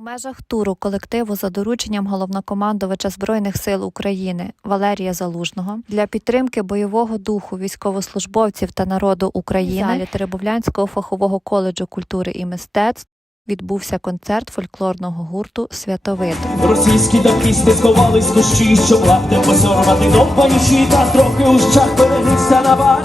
У межах туру колективу за дорученням головнокомандувача Збройних сил України Валерія Залужного для підтримки бойового духу військовослужбовців та народу України в залі Теребовлянського фахового коледжу культури і мистецтв відбувся концерт фольклорного гурту Святовид. Російські танкісти сховались в кущі, щоб лаптем посорвати довбані щита, трохи у щах перенісся на бар.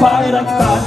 Байрактар.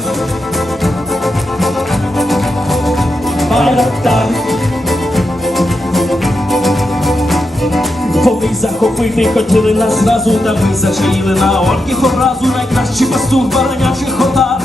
Вони захопити хотіли нас зразу, та ми зачаїли на орків образу найкращий пастух баранячих отар.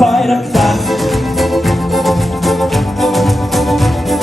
Байрактар.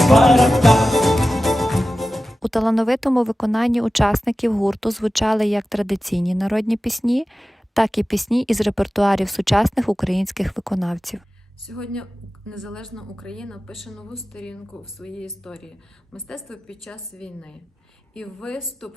Байрактар. У талановитому виконанні учасників гурту звучали як традиційні народні пісні, так і пісні із репертуарів сучасних українських виконавців. Сьогодні незалежна Україна пише нову сторінку в своїй історії мистецтво під час війни. І виступ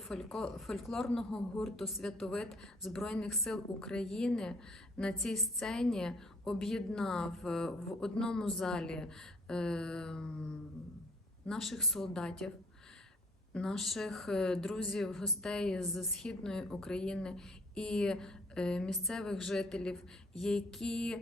фольклорного гурту Святовид Збройних сил України на цій сцені об'єднав е, в одному залі ем, наших солдатів, наших е, друзів, гостей з Східної України і е, місцевих жителів, які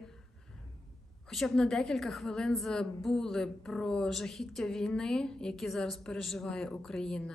хоча б на декілька хвилин забули про жахіття війни, які зараз переживає Україна,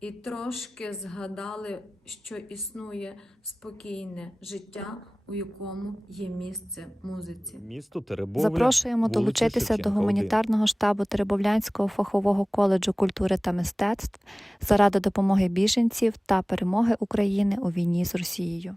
і трошки згадали, що існує спокійне життя, у якому є місце музиці. Місто Теребовля. Запрошуємо долучитися до гуманітарного штабу Теребовлянського фахового коледжу культури та мистецтв заради допомоги біженців та перемоги України у війні з Росією.